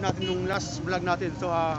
nung last vlog natin. So, ah,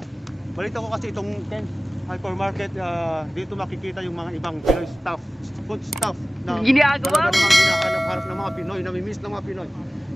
balita ko kasi itong tent hypermarket, ah, dito makikita yung mga ibang Pinoy stuff, food stuff na Ginagawa? talaga namang hinahanap-hanap ng mga Pinoy, namimiss ng mga Pinoy.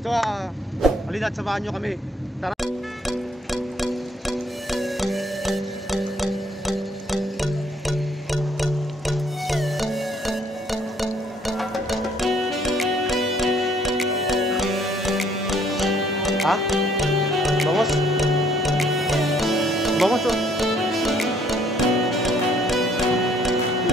So, ah, halina't samahan nyo kami. Tara! Ha? Bangos oh.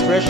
Fresh.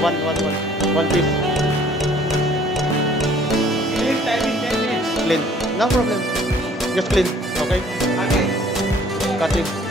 One, one, one. One piece. Clean timing 10 minutes. Clean. No problem. Just clean. Okay? Okay. Cut it.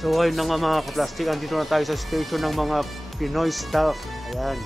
So ayun na nga mga kaplastik, andito na tayo sa station ng mga Pinoy staff. Ayan. Ayan.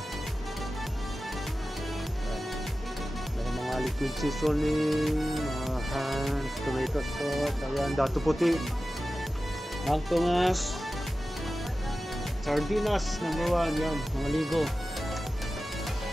May mga liquid seasoning, mga hands, tomato sauce, ayan, dato puti. Mang Tomas. Sardinas, number one, yan, mga ligo.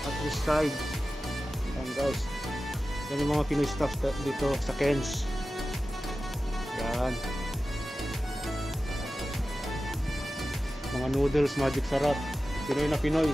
At this side. Ayan guys. Yan yung mga Pinoy staff dito sa Ken's. Yan. Mga noodles, magic sarap. Pinoy na Pinoy.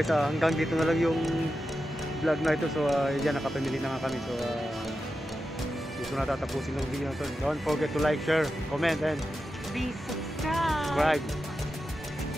Guys, ah, hanggang dito na lang yung vlog na ito. So uh, yan, nakapamili na nga kami. So uh, dito na tatapusin ng video na ito. Don't forget to like, share, comment, and Please subscribe. subscribe.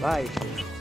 Bye!